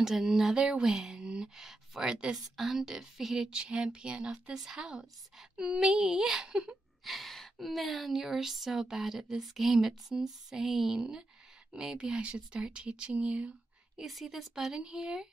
And another win for this undefeated champion of this house. Me! Man, you're so bad at this game, it's insane. Maybe I should start teaching you. You see this button here?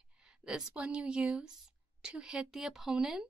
This one you use to hit the opponent?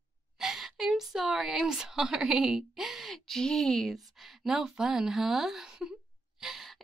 I'm sorry, I'm sorry. Jeez, no fun, huh?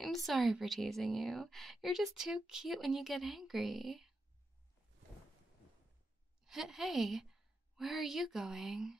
I'm sorry for teasing you. You're just too cute when you get angry. Hey, where are you going?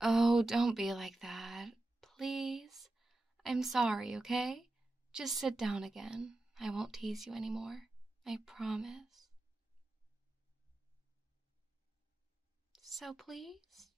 Oh, don't be like that. Please. I'm sorry, okay? Just sit down again. I won't tease you anymore. I promise. So please?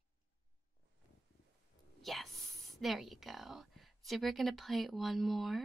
Yes, there you go. So we're gonna play it one more.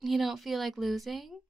You don't feel like losing?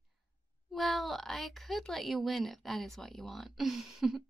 Well, I could let you win if that is what you want.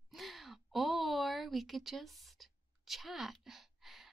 or we could just chat.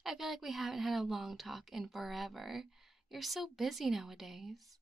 I feel like we haven't had a long talk in forever. You're so busy nowadays.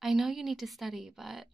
I know you need to study, but.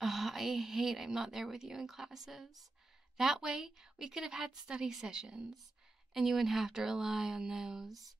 Oh, I hate I'm not there with you in classes. That way, we could have had study sessions, and you wouldn't have to rely on those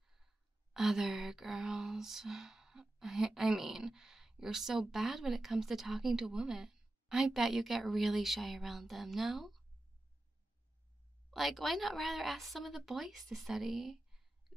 other girls. I, I mean, you're so bad when it comes to talking to women. I bet you get really shy around them, no? Like, why not rather ask some of the boys to study?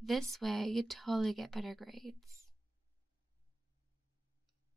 This way, you'd totally get better grades.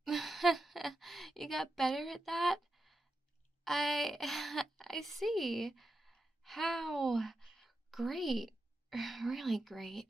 you got better at that? I I see. How great. Really great.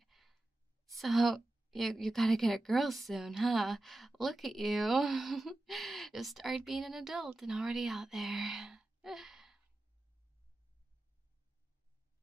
So you you gotta get a girl soon, huh? Look at you. Just started being an adult and already out there.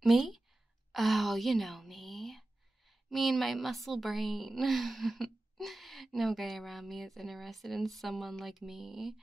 me? Oh, you know me. Me and my muscle brain. no guy around me is interested in someone like me.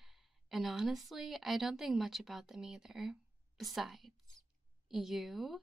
And honestly, I don't think much about them either. Besides, you?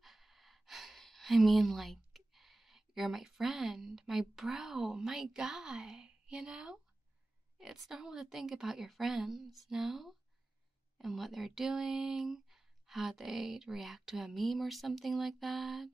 I mean, like, you're my friend, my bro, my guy, you know? It's normal to think about your friends, no? And what they're doing, how they'd react to a meme or something like that,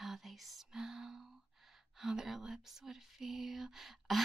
how they smell, how their lips would feel. uh,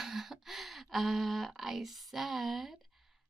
I said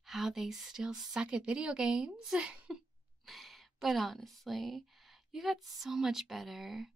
how they still suck at video games. but honestly, you got so much better.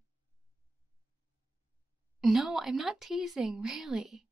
No, I'm not teasing, really.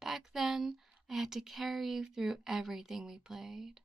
Back then, I had to carry you through everything we played.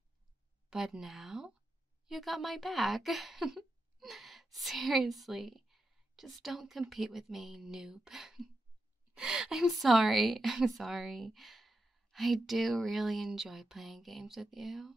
But now, you got my back. Seriously, just don't compete with me, noob. I'm sorry. I'm sorry. I do really enjoy playing games with you.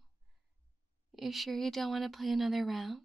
You sure you don't want to play another round?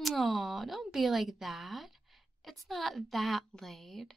Oh, don't be like that. It's not that late.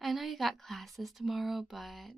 I know you got classes tomorrow, but.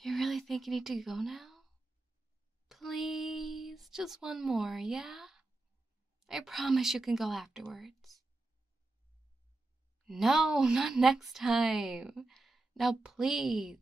You really think you need to go now? Please, just one more, yeah? I promise you can go afterwards. No, not next time. Now, please.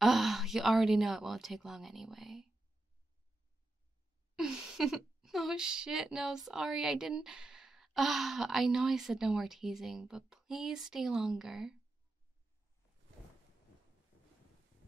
Oh, you already know it won't take long anyway. oh shit, no, sorry, I didn't. Uh, I know I said no more teasing, but please stay longer.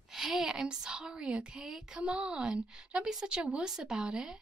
Hey, I'm sorry, okay? Come on. Don't be such a wuss about it.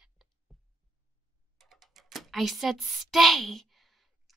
I said stay!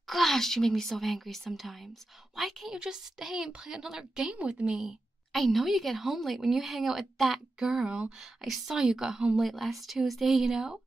Gosh, you make me so angry sometimes. Why can't you just stay and play another game with me? I know you get home late when you hang out with that girl. I saw you got home late last Tuesday, you know?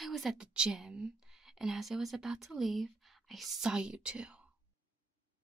I was at the gym, and as I was about to leave, I saw you too.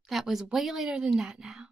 That was way later than that now.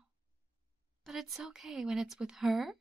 But it's okay when it's with her.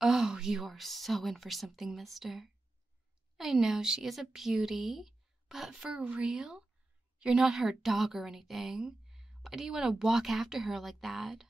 Oh, you are so in for something, mister. I know she is a beauty, but for real? You're not her dog or anything. Why do you want to walk after her like that?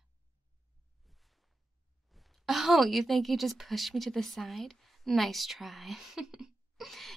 Oh, you think you just pushed me to the side? Nice try.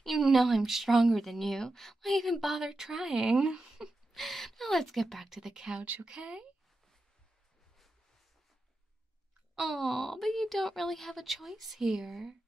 You know I'm stronger than you. Why even bother trying? now let's get back to the couch, okay? Oh, but you don't really have a choice here.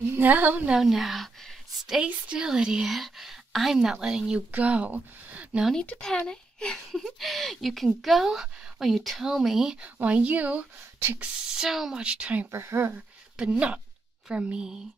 No, no, no. Stay still, idiot. I'm not letting you go. No need to panic. you can go when you tell me why you took so much time for her, but not for me.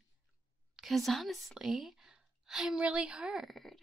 Because honestly, I'm really hurt.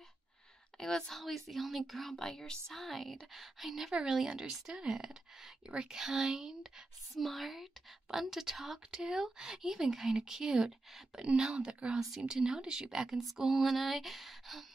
I was always the only girl by your side. I never really understood it. You were kind, smart, fun to talk to, even kind of cute. But no, the girls seemed to notice you back in school, and I.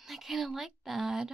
I kind of liked that.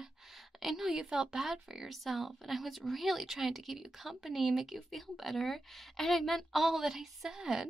I know you felt bad for yourself, and I was really trying to keep you company and make you feel better, and I meant all that I said.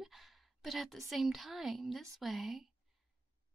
But at the same time, this way,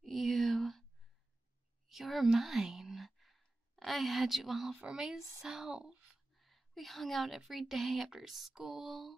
you. You're mine. I had you all for myself. We hung out every day after school.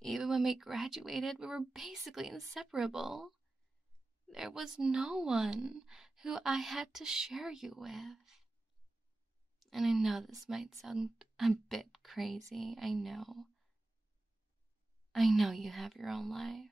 Even when we graduated, we were basically inseparable. There was no one who I had to share you with. And I know this might sound a bit crazy, I know. I know you have your own life,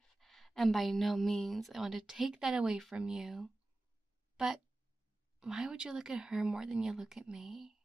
and by no means I want to take that away from you. But why would you look at her more than you look at me?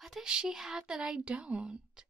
What does she have that I don't?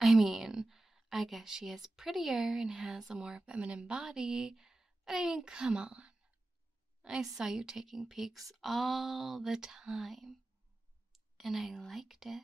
I mean, I guess she is prettier and has a more feminine body, but I mean, come on. I saw you taking peeks all the time, and I liked it.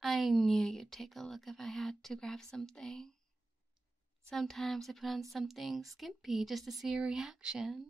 I knew you'd take a look if I had to grab something. Sometimes I put on something skimpy just to see your reaction.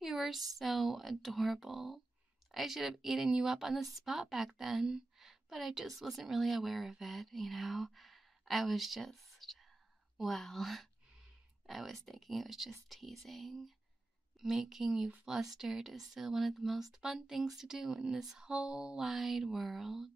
You were so adorable. I should have eaten you up on the spot back then, but I just wasn't really aware of it, you know? I was just. Well, I was thinking it was just teasing. Making you flustered is still one of the most fun things to do in this whole wide world.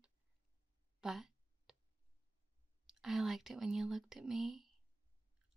But I liked it when you looked at me.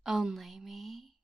Only me.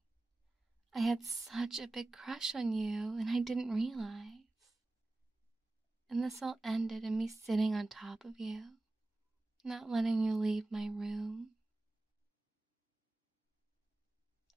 I had such a big crush on you, and I didn't realize. And this all ended in me sitting on top of you, not letting you leave my room.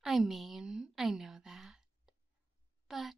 I mean, I know that. But.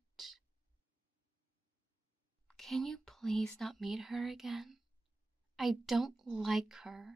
Can you please not meet her again? I don't like her.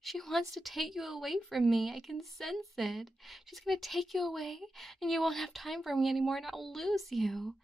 She wants to take you away from me. I can sense it. She's going to take you away, and you won't have time for me anymore, and I'll lose you.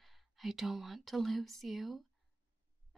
I don't want to lose you.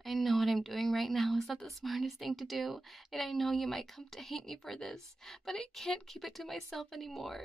I know what I'm doing right now is not the smartest thing to do, and I know you might come to hate me for this, but I can't keep it to myself anymore.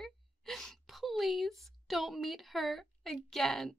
Please don't meet her again.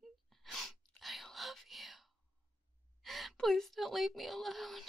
I love you. Please don't leave me alone.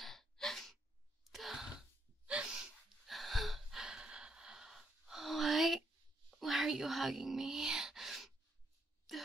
Why? Why are you hugging me?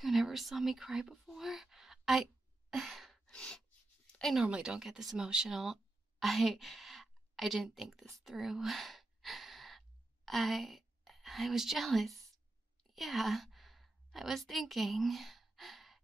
You never saw me cry before. I. I normally don't get this emotional. I. I didn't think this through. I. I was jealous. Yeah, I was thinking.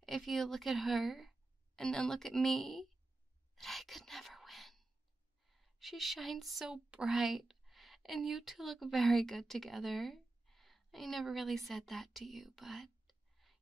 If you look at her and then look at me, that I could never win. She shines so bright and you two look very good together. I never really said that to you, but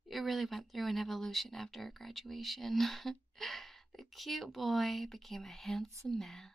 you really went through an evolution after graduation. the cute boy became a handsome man.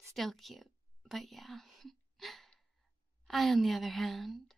Still cute, but yeah. I, on the other hand,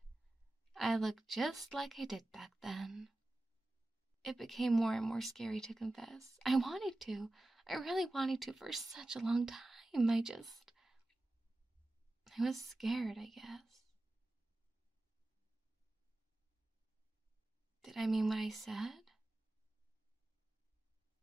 I look just like I did back then. It became more and more scary to confess. I wanted to. I really wanted to for such a long time. I just. I was scared, I guess. Did I mean what I said?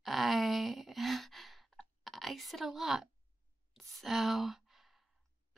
I. I said a lot. So.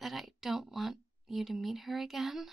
that I don't want you to meet her again?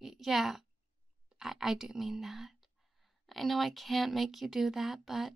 Y- yeah, I, I do mean that. I know I can't make you do that, but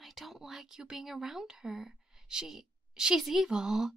I don't like you being around her. She. she's evil.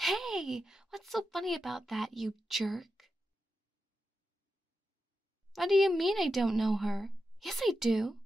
Hey, what's so funny about that, you jerk? What do you mean I don't know her? Yes, I do.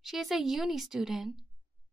She is a uni student.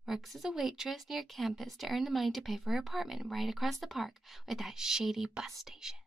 Works as a waitress near campus to earn the money to pay for her apartment right across the park with that shady bus station.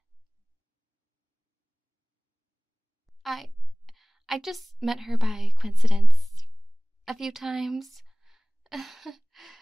I I just met her by coincidence a few times.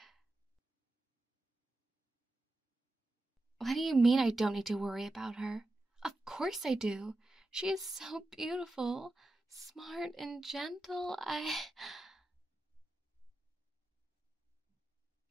what do you mean I don't need to worry about her? Of course I do. She is so beautiful, smart, and gentle. I.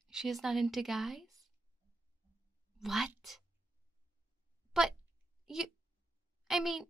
She is not into guys? What? But you. I mean,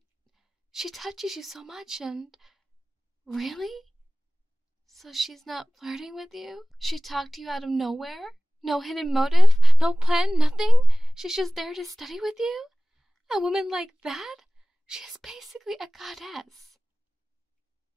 she touches you so much and. Really? So she's not flirting with you? She talked to you out of nowhere? No hidden motive? No plan? Nothing? She's just there to study with you? A woman like that? She is basically a goddess.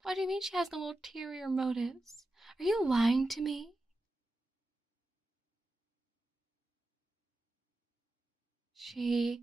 What do you mean she has no ulterior motives? Are you lying to me? She.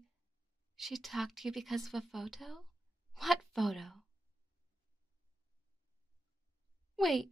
she talked to you because of a photo? What photo? Wait,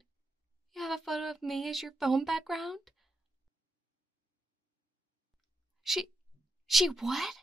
you have a photo of me as your phone background? She. She what?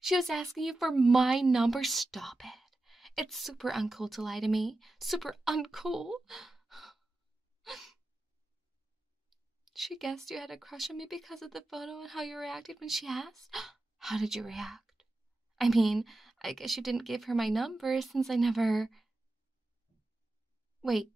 She was asking you for my number? Stop it. It's super uncool to lie to me. Super uncool. She guessed you had a crush on me because of the photo and how you reacted when she asked? How did you react? I mean, I guess you didn't give her my number since I never. Wait,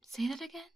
say that again?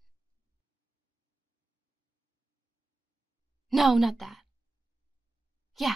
No, not that. Yeah,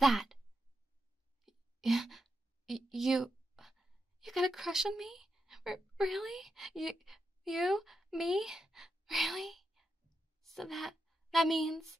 that. You, you, got a crush on me? R- really? You, you, me? Really? So that, that means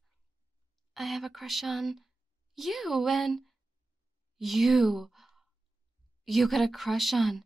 I have a crush on you and you. You got a crush on,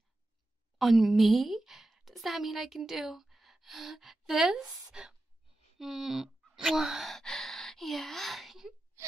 on me? Does that mean I can do this? Mm. Yeah.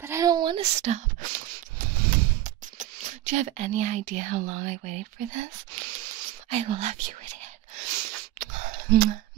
But I don't want to stop. Do you have any idea how long I waited for this? I love you, idiot.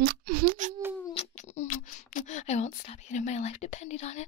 I won't stop you even my life depended on it.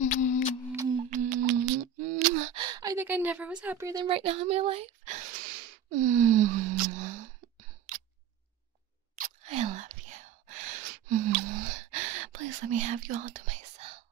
I think I never was happier than right now in my life. I love you. Mm-hmm. Please let me have you all to myself.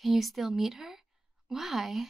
Can you still meet her? Why?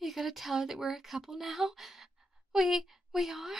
You gotta tell her that we're a couple now. We we are.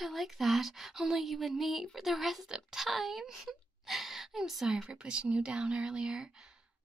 I like that. Only you and me for the rest of time. I'm sorry for pushing you down earlier.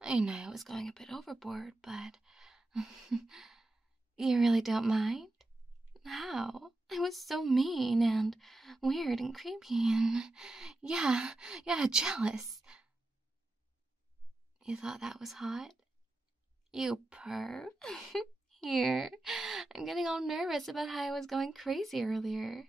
I know I was going a bit overboard, but you really don't mind? How? I was so mean and weird and creepy and yeah, yeah, jealous. You thought that was hot? You perv. Here. I'm getting all nervous about how I was going crazy earlier.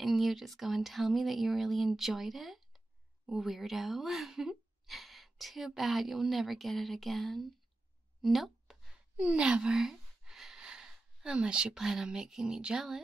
And you just go and tell me that you really enjoyed it? Weirdo. Too bad you'll never get it again. Nope, never. Unless you plan on making me jealous.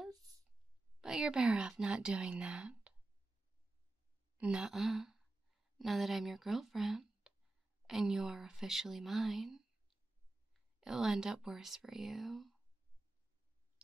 But you're better off not doing that. Nuh uh. Now that I'm your girlfriend and you're officially mine, it'll end up worse for you.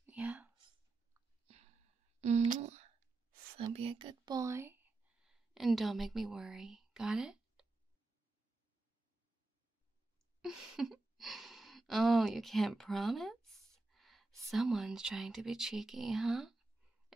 Yes. So be a good boy and don't make me worry. Got it? oh, you can't promise? Someone's trying to be cheeky, huh?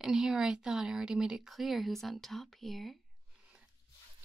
And here I thought I already made it clear who's on top here.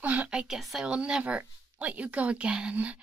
I guess I will never let you go again.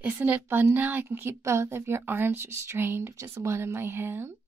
Isn't it fun now? I can keep both of your arms restrained with just one of my hands.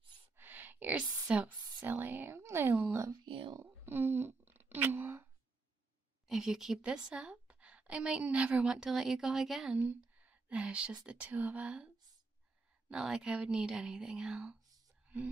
You're so silly. I love you. Mm-hmm. If you keep this up, I might never want to let you go again. Then it's just the two of us. Not like I would need anything else. Do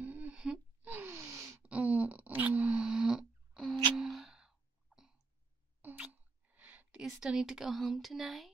you still need to go home tonight?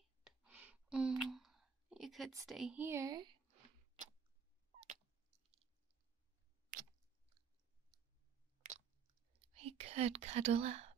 You could stay here. We could cuddle up,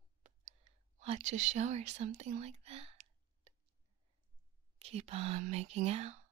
watch a show or something like that. Keep on making out.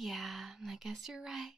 Yeah, I guess you're right.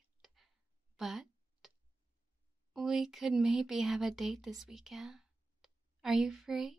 But we could maybe have a date this weekend. Are you free?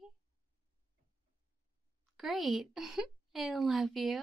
Great. I love you.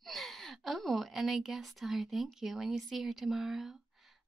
oh, and I guess tell her thank you when you see her tomorrow.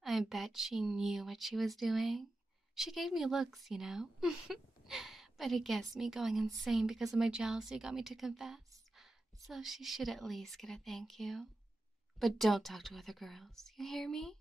I bet she knew what she was doing. She gave me looks, you know. but I guess me going insane because of my jealousy got me to confess. So she should at least get a thank you. But don't talk to other girls, you hear me?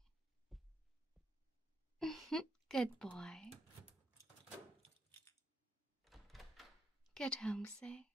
Good boy. Get home safe.